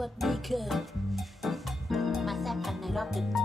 วัสดีค่ะมาแซ่บกันในรอบดึกนี่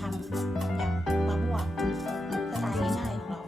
ทำแบบมะม่วงสไตล์ง่ายๆของเรา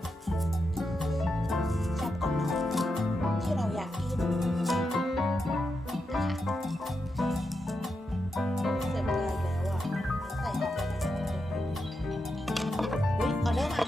แซ่บก่อนนอนที่เราอยากกินนะคะเสร็จเลยแล้วอะใส่หอมไปหน่อยอุ้ยออเดอร์มา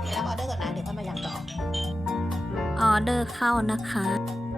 เดี๋ยวรับออเดอร์ก่อนนะเดี๋ยวค่อยมายำต่อออเดอร์เข้านะคะ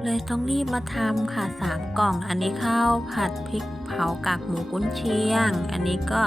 เลยต้องรีบมาทำค่ะสามกล่อง อันนี้ข้าวผัดพริกเผากากหมูกุ้นเชียง อันนี้ก็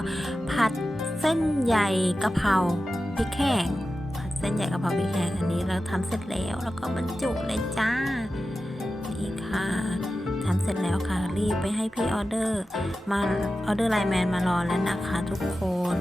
ผัด เส้นใหญ่กะเพราพริกแห้งผัดเส้นใหญ่กะเพราพริกแห้งอันนี้เราทำเสร็จแล้วแล้วก็บรรจุเลยจ้านี่ค่ะทำเสร็จแล้วค่ะรีบไปให้พี่ออเดอร์มาออเดอร์ไลน์แมนมารอแล้วนะคะทุกคน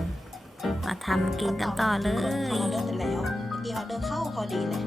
มาทำกินกันต่อเลยอเดอร์เสร็จแล้วเมื่อกี้ออเดอร์เข้าพอดีเลย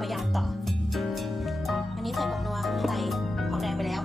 มายำต่อ อันนี้ใส่ผงนัวใส่หอมแดงไปแล้ว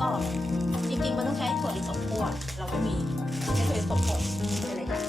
ก็จริงๆมันต้องใช้ถั่วลิสงคั่วเราไม่มีใช้ถั่วลิสงผงไปเลยค่ะ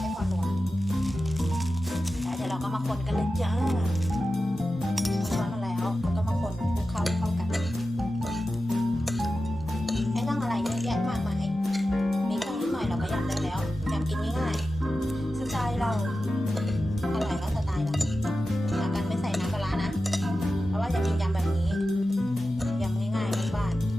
ให้ความนัวแล้วเดี๋ยวเราก็มาคนกันเลยจ้าเอาช้อนมาแล้วแล้วก็มาคนคลุกเคล้าให้เข้ากันไม่ต้องอะไรเยอะแยะมากมายมีเครื่องนิดหน่อยเราก็ยำได้แล้วยำกินง่ายๆสไตล์เรา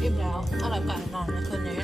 อิ่มแล้ว อร่อยกว่านอนในคืนนี้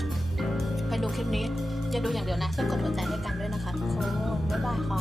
ไปดูคลิปนี้จะดูอย่างเดียวนะช่วยกดหัวใจให้กันด้วยนะคะทุกคน บ๊ายบายค่ะ